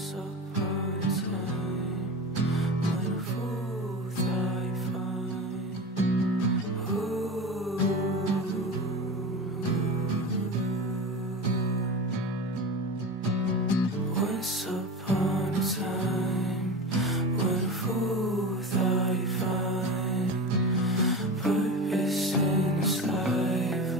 só.